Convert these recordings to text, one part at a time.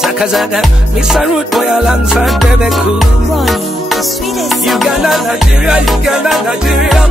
Zaka Zaka, Mr. Rudeboy alongside Bebe Cool. Ronnie, the sweetest Uganda. Nigeria, Uganda, Nigeria.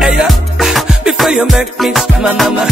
Hey, yeah. Before you make me my mama,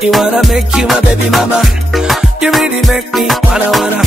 you wanna make you my baby mama. You really make me wanna wanna.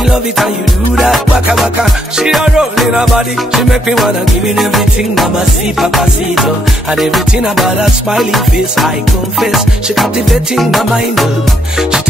Me love it how you do that waka waka. She a roll in her body, she make me wanna give it everything, mama see papacito, and everything about her smiling face. I confess, she captivating my mind. oh.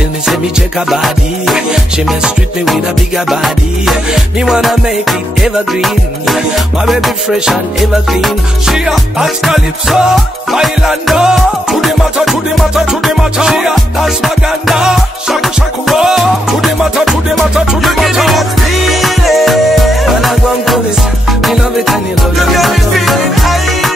Tell me say me check her body, she mess with me with a bigger body. Me wanna make it evergreen, my baby fresh and evergreen. She a dance calypso, bailando, to the matter, to the matter, to the matter. She a dance maganda, shaku shaku to the matter, to the matter.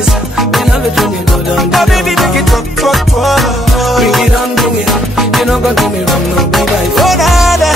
This, me love it when you go down. Now, baby, make it twerk, twerk, twerk. Bring it on, bring it on, you not gonna do me wrong. No, like Oh, nada.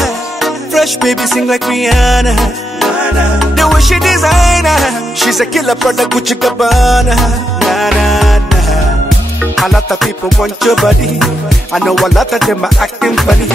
Fresh baby sing like Rihanna. The way she design her. She's a killer product Gucci Gabbana. Na, na, na. A lot of people want your body. I know a lot of them are acting funny.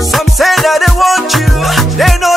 Some say that they want you. They know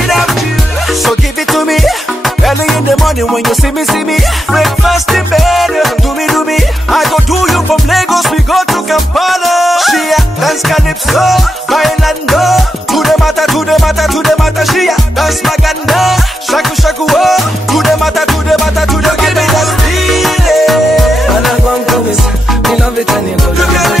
the morning when you see me, see me. Breakfast in bed. Do me, do me. I go do you from Lagos. We go to Kampala. She a dance calypso. Bailando. To the matter, to the matter, to the matter. She a dance maganda. Shaku, shaku, oh. To the matter, to the matter, to the matter. That feeling. When I go and do this, me love it and you love You got me it.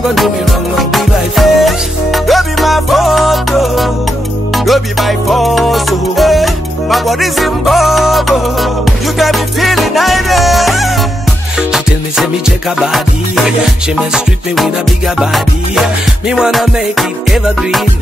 Not gonna do me wrong. No, be like force. Don't be my photo. Oh. Don't be my force. Oh. Hey, my body's in bubble. You got me feeling irate. She tell me, say me check her body. Yeah. She mess with me with a bigger body. Me wanna make it evergreen.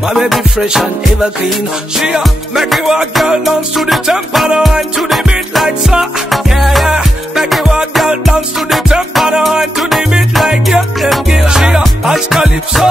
My baby fresh and ever clean. She a make it walk, girl, dance to the tempo She calypso,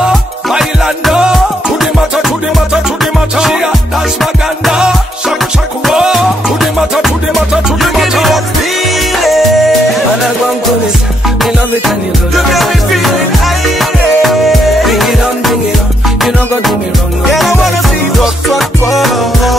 bailando. To the matter, to the matter, to the matter. She a dance maganda, shaku shaku oh. To the matter, to the matter, to the matter You give me that feeling. When I go and do this, me love it and you love You it. me feeling irate. Bring it on, bring it on. You not gonna do me wrong. No. Yeah, I wanna see you twerk, twerk, twerk.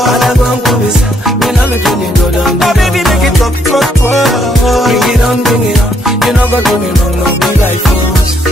When I go and do this, me love it when you go down. Now, baby, make it twerk, twerk, twerk. Bring it on, bring it on. You not gonna do me wrong. No, be like force.